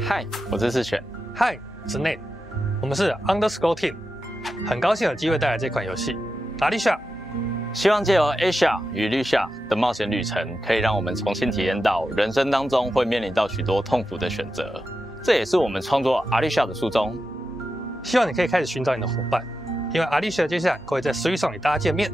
嗨，我是世权。嗨，我是 Nate，我们是 Underscore Team，很高兴有机会带来这款游戏《阿丽夏》。希望借由 Asia 与绿夏的冒险旅程，可以让我们重新体验到人生当中会面临到许多痛苦的选择。这也是我们创作阿丽莎的初衷。希望你可以开始寻找你的伙伴，因为阿丽莎接下来会在 Switch 上与大家见面。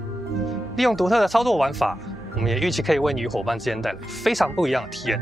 利用独特的操作玩法，我们也预期可以为你与伙伴之间带来非常不一样的体验。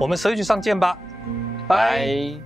我们 Switch 上见吧，拜。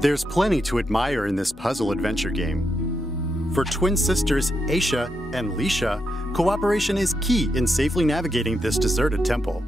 There's plenty to admire in this puzzle adventure game. For twin sisters Aisha and Lisha, cooperation is key in safely navigating this deserted temple.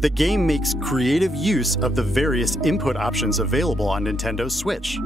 The game makes creative use of the various input options available on Nintendo Switch.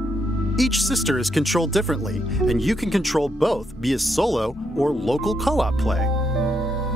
Each sister is controlled differently, and you can control both via solo or local co op play.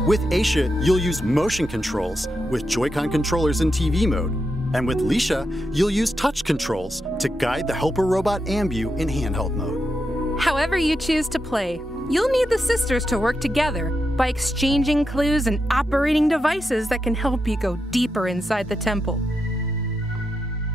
With Aisha, you'll use motion controls with Joy-Con controllers in TV mode, and with Lisha, you'll use touch controls to guide the helper robot Ambu in handheld mode. However, you choose to play, you'll need the sisters to work together by exchanging clues and operating devices that can help you go deeper inside the temple.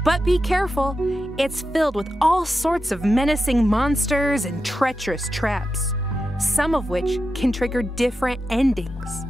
But be careful, it's filled with all sorts of menacing monsters and treacherous traps, some of which can trigger different endings.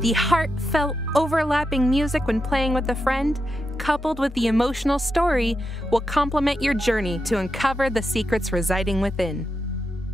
The heartfelt, overlapping music when playing with a friend, coupled with the emotional story, will complement your journey to uncover the secrets residing within.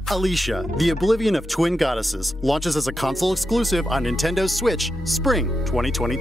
Aliisha, the Oblivion of Twin Goddesses, launches as a console exclusive on Nintendo Switch spring 2022.